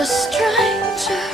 a stranger.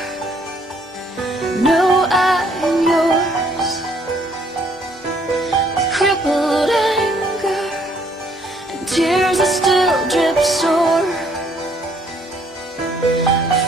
No, I'm yours. With crippled anger And tears that still drip sore.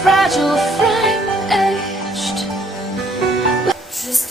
Fragile, frame-aged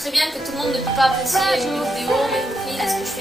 très bien que tout le monde ne peut pas apprécier une vidéo, mais...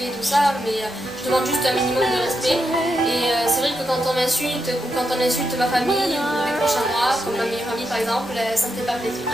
tout ça, mais euh, je demande juste un minimum de respect. Et euh, c'est vrai que quand on m'insulte ou quand on insulte ma famille ou mes proches à moi, comme ma meilleure amie par exemple, euh, ça me fait pas plaisir.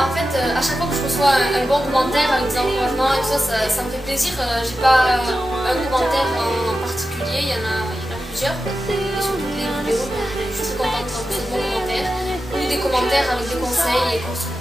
En fait, euh, à chaque fois que je reçois un, un bon commentaire avec des et tout ça, ça, me fait plaisir. Euh, J'ai pas euh, un commentaire en particulier, il y en a, plusieurs. Et sur toutes les vidéos, je suis contente quand vous bons commentaires. Ou des commentaires avec des conseils et constructifs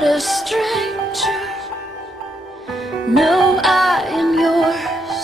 Not a stranger. No, I am yours.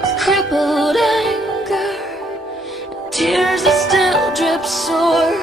With crippled anger, and tears that still drip sore.